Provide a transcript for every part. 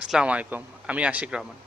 আসসালামু আলাইকুম, আমি আশিক রহমান।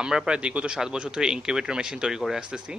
আমরা প্রায় বিগত সাত বছর ধরে ইনকিউবেটর মেশিন তৈরি করে আসতেছি।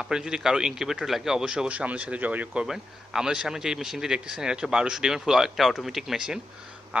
আপনার যদি কারও ইনকিউবেটর লাগে, অবশ্যই অবশ্যই আমাদের সাথে যোগাযোগ করবেন। আমাদের সামনে যে মেশিনটি দেখতেছেন, এটা হচ্ছে বারোশো ডিমের ফুল একটা অটোমেটিক মেশিন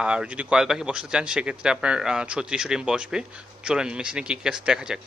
আর যদি কয়েল পাখি বসতে চান, সেক্ষেত্রে আপনার ছত্রিশশো ডিম বসবে। চলেন মেশিনে কী কী আছে দেখা যাক।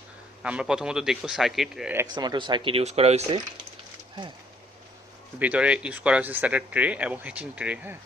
আমরা প্রথমত দেখব সার্কিট এক্সামাটোর সার্কিট ইউজ করা হয়েছে। হ্যাঁ ভিতরে ইউজ করা হয়েছে স্যাটার ট্রে এবং হেচিং ট্রে হ্যাঁ।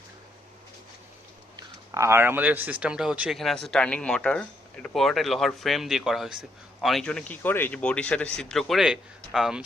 আর আমাদের সিস্টেমটা হচ্ছে এখানে আছে টার্নিং মোটর এটা পুরোটাই লোহার ফ্রেম দিয়ে করা হয়েছে। অনেকজনে কি করে, এই যে বডির সাথে ছিদ্র করে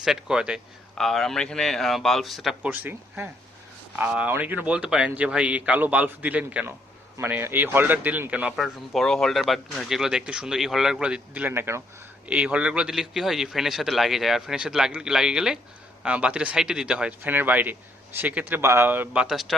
সেট করে দেয়। আর আমরা এখানে বাল্ব সেট আপ করছি হ্যাঁ? আর অনেকজনে বলতে পারেন যে, ভাই কালো বাল্ব দিলেন কেন? মানে এই হোল্ডার দিলেন কেন? আপনার বড় হোল্ডার বা যেগুলো দেখতে সুন্দর, এই হোল্ডারগুলো দিলেন না কেন? এই হোল্ডারগুলো দিলে কি হয় যে ফ্যানের সাথে লাগে যায়। আর ফ্যানের সাথে লাগে লাগে গেলে বাতিটা সাইডে দিতে হয় ফ্যানের বাইরে। সেক্ষেত্রে বাতাসটা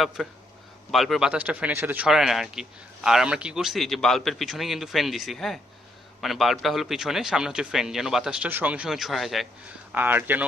বাল্বের বাতাসটা ফ্যানের সাথে ছড়ায় না আর কি আর আমরা কি করছি যে বাল্বের পিছনে কিন্তু ফ্যান দিছি হ্যাঁ? মানে বাল্বটা হলো পিছনে, সামনে হচ্ছে ফ্যান, যেন বাতাসটা সঙ্গে সঙ্গে ছড়া যায়। আর যেন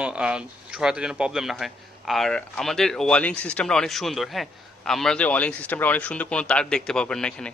ছড়াতে যেন প্রবলেম না হয়। আর আমাদের ওয়ালিং সিস্টেমটা অনেক সুন্দর হ্যাঁ? আমাদের ওয়ালিং সিস্টেমটা অনেক সুন্দর, কোনো তার দেখতে পাবেন না এখানে।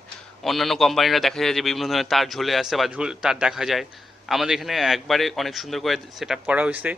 অন্যান্য কোম্পানিরা দেখা যায় যে বিভিন্ন ধরনের তার ঝুলে আসে বা ঝুল, তার দেখা যায়। আমাদের এখানে একবারে অনেক সুন্দর করে সেট আপ করা হয়েছে।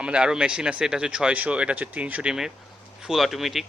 আমাদের আরও মেশিন আছে, এটা হচ্ছে ছয়শো, এটা হচ্ছে তিনশো ডিমের ফুল অটোমেটিক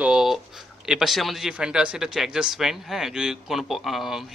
তো এ পাশে আমাদের যে ফ্যানটা আছে, এটা হচ্ছে অ্যাডজাস্ট ফ্যান হ্যাঁ? যদি কোনো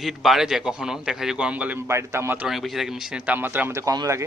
হিট বাড়ে যায় কখনো, দেখা যায় গরমকালে বাইরের তাপমাত্রা অনেক বেশি থাকে, মেশিনের তাপমাত্রা আমাদের কম লাগে,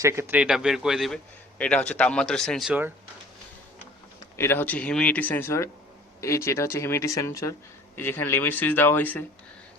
সেক্ষেত্রে এটা বের করে দেবে। এটা হচ্ছে তাপমাত্রা সেন্সর এটা হচ্ছে হিউমিডিটি সেন্সর এই যে এটা হচ্ছে হিউমিডিটি সেন্সর এই যেখানে লিমিট সুইচ দেওয়া হয়েছে।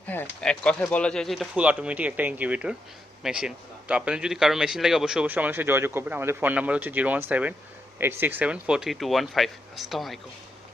হ্যাঁ এক কথায় বলা যায় যে এটা ফুল অটোমেটিক একটা ইনকিউবেটর মেশিন তো আপনাদের যদি কারও মেশিন লাগে, অবশ্যই অবশ্যই আমাদের সাথে যোগাযোগ করবেন। আমাদের ফোন নাম্বার হচ্ছে zero one seven eight six seven four three two one five আসসালামু আলাইকুম।